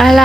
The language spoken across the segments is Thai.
อะไร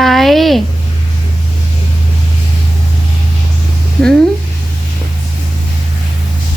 หืม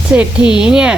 เศรษฐีเนี่ย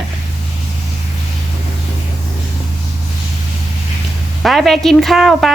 ไปไปกินข้าวไป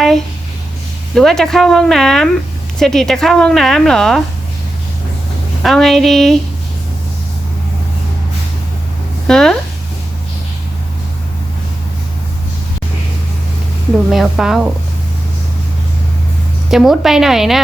หรือว่าจะเข้าห้องน้ำเศรษฐีจะเข้าห้องน้ำเหรอ เอาไงดีฮะดูแมวเป้า จะมุดไปไหนน่ะ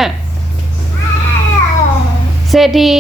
เศรษฐี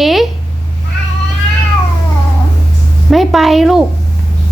ไม่ไปลูก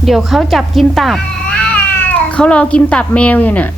เดี๋ยวเขาจับกินตับ เขารอกินตับแมวอยู่น่ะ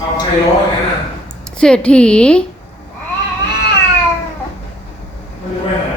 เอาใครร้องอย่างนั้นน่ะ เศรษฐี ไม่รู้ไปไหน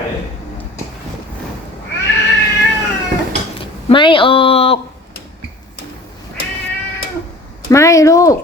ไม่ออก ไม่ลูก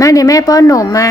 มาเดี๋ยวแม่ป้อนหนมมา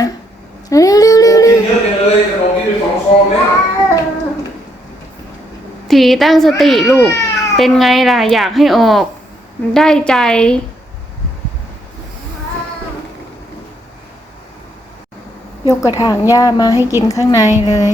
เร็วเร็วเร็วเร็กิวนเยอะจังเลยแต่บอกกินไปสองซองแล้วถีตั้งสติลูก เป็นไงล่ะ อยากให้ออก ได้ใจ ยกกระถางหญ้ามาให้กินข้างในเลย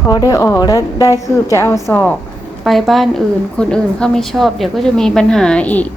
พอได้ออกแล้วได้คืบจะเอาศอกไปบ้านอื่น คนอื่นเขาไม่ชอบ เดี๋ยวก็จะมีปัญหาอีก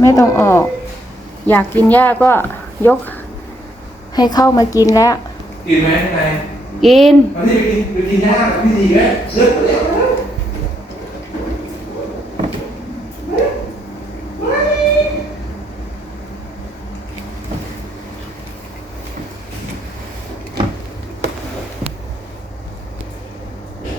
ไม่ต้องออก อยากกินหญ้าก็ยกให้เข้ามากินแล้ว กินไหมข้างในกินวันนี้ไปกินไปกินย่างพี่ดีไหมเลิกเร็ว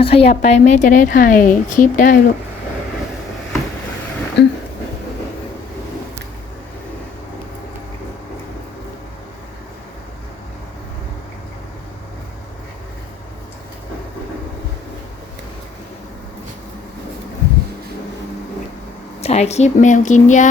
ะขยับไปแม่จะได้ถ่ายคลิปได้ลูกถ่ายคลิปแมวกินหญ้า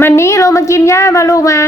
มันนี้ลงมากินหญ้ามาลูกมา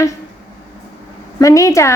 มันนี่จ๋า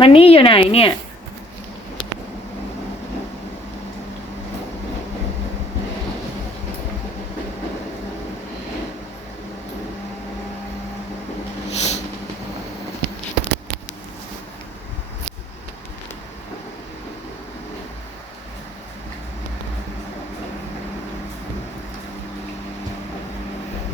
มันนี่อยู่ไหนเนี่ย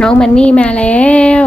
น้องมันนี่มาแล้ว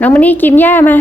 น้องมันนี่กินหญ้ามา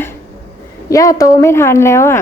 หญ้าโตไม่ทันแล้วอะ่ะ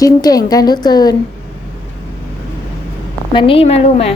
กินเก่งกันเหลือเกิน มันนี่มาลูกมา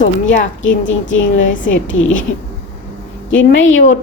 สมอยากกินจริง ๆ เลยเศรษฐี กินไม่หยุด อ